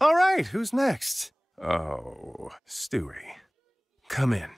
All right, who's next? Oh, Stewie. Come in.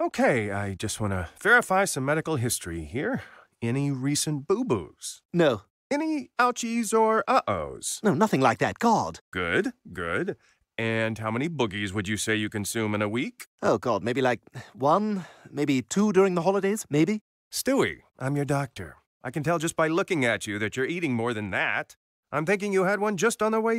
Okay, I just want to verify some medical history here. Any recent boo boos? No. Any ouchies or uh ohs? No, nothing like that. God. Good, good. And how many boogies would you say you consume in a week? Oh, God. Maybe like one, maybe two during the holidays, maybe? Stewie, I'm your doctor. I can tell just by looking at you that you're eating more than that. I'm thinking you had one just on the way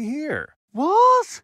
here. What?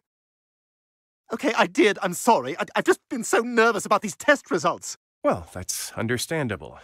Okay, I did. I'm sorry. I- I've just been so nervous about these test results. Well, that's understandable,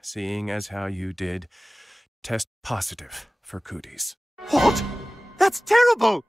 seeing as how you did test positive for cooties. What? That's terrible!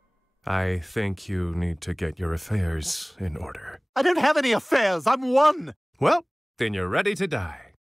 I think you need to get your affairs in order. I don't have any affairs. I'm one. Well, then you're ready to die.